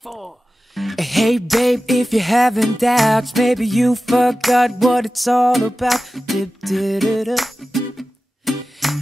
four. Hey babe, if you're having doubts, maybe you forgot what it's all about. Dip, dip, dip, dip.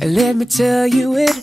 Let me tell you it.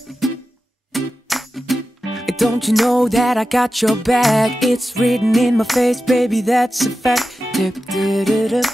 Don't you know that I got your back? It's written in my face, baby, that's a fact. Dip, dip, dip, dip.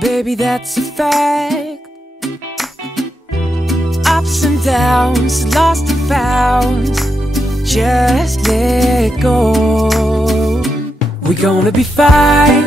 Baby, that's a fact. Ups and downs, lost and found. Just let go. We're gonna be fine.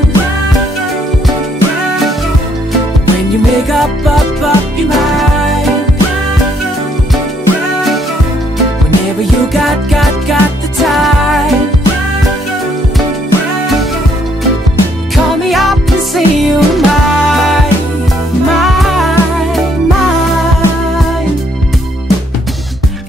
When you make up, up, up your mind.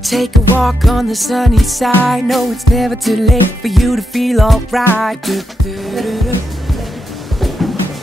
Take a walk on the sunny side. No, it's never too late for you to feel alright.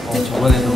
어, 저번에도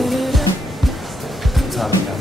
감사합니다.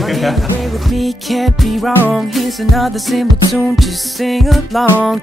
Running away with me can't be wrong. Here's another simple tune, just sing along.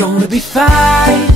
Gonna be fine.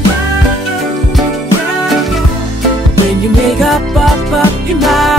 When you make up, up, up your mind.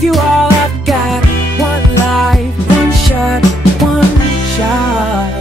give you all I've got. One life, one shot, one shot.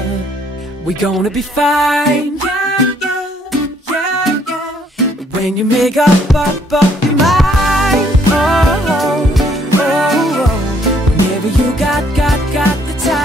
We're gonna be fine. Yeah, yeah, yeah, yeah. When you make up, up, up your mind. Oh, oh, oh, oh. Whenever you got, got, got the time.